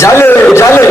ಜಾಲಿ ಜಾಲಿ.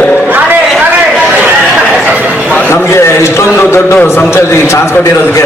ನಮಗೆ ಇಷ್ಟೊಂದು ದೊಡ್ಡ ಸಂಸ್ಥೆಯಲ್ಲಿ ಚಾನ್ಸ್ ಕೊಟ್ಟಿರೋದಕ್ಕೆ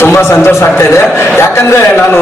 ತುಂಬ ಸಂತೋಷ ಆಗ್ತಾ ಇದೆ ಯಾಕಂದ್ರೆ ನಾನು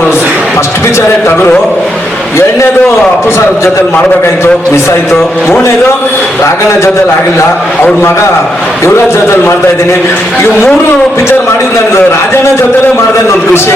ಫಸ್ಟ್ ಪಿಕ್ಚರೇ ತಗರು ಎರಡನೇದು ಅಪ್ಪು ಸರ್ ಜೊತೆಲಿ ಮಾಡ್ಬೇಕಾಯ್ತು ಮಿಸ್ ಆಯ್ತು. ಮೂರನೇದು ರಾಘನ ಜೊತೆಲಿ ಆಗಿಲ್ಲ. ಅವ್ರ ಮಗ ಯುವರಾಜ್ ಜೊತೆಲಿ ಮಾಡ್ತಾ ಇದ್ದೀನಿ. ಈ ಮೂರು ಪಿಕ್ಚರ್ ಮಾಡಿದ್ ನನಗೆ ರಾಜಣ್ಣ ಜೊತೆಲೇ ಮಾಡಿದೆ ಒಂದು ಖುಷಿ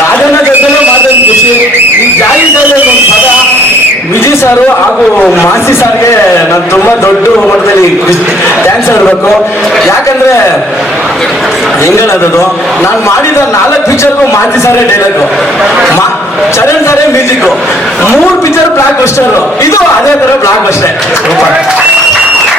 ರಾಜಣ್ಣ ಜೊತೆಲೇ ಮಾಡಿದ ಖುಷಿ ಈ ಜಾಲಿ ಜಾಲಿ ಒಂದು ಪದ ವಿಜಯ್ ಸಾರು ಹಾಗೂ ಮಾಸಿ ಸಾರ್ಗೆ ನಾನು ತುಂಬಾ ದೊಡ್ಡ ಮಟ್ಟದಲ್ಲಿ ಥ್ಯಾಂಕ್ಸ್ ಹೇಳ್ಬೇಕು. ಯಾಕಂದ್ರೆ ಹೆಂಗಳದು ನಾನು ಮಾಡಿದ ನಾಲ್ಕು ಪಿಕ್ಚರ್ಗೂ ಮಾಸಿ ಸಾರೇ ಡೈಲಾಗ್ ಚರಣ್ ಸಾರೇ ಮ್ಯೂಸಿಕ್ ಮೂರು ಪಿಕ್ಚರ್ ಬ್ಲಾಕ್ ಬಸ್ಟರ್ ಇದು ಅದೇ ತರ ಬ್ಲಾಕ್ ಬಸ್ಟರ್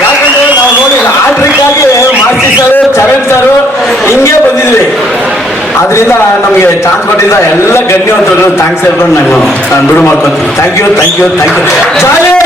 ಯಾಕಂದ್ರೆ ನಾವು ನೋಡಿಲ್ಲ, ಆ ಟ್ರಿಕ್ ಆಗಿ ಮಾಸಿ ಸರ್, ಚರಣ್ ಸಾರು ಹಿಂಗೆ ಬಂದಿದ್ವಿ. ಅದರಿಂದ ನಮಗೆ ಚಾನ್ಸ್ ಕೊಟ್ಟಿದ್ದ ಎಲ್ಲ ಗಣ್ಯವಂತರು ಥ್ಯಾಂಕ್ಸ್ ಹೇಳ್ಕೊಂಡು ನಾನು ನಾನು ಬಿಡು ಮಾಡ್ಕೊತೀನಿ. Thank you thank you thank you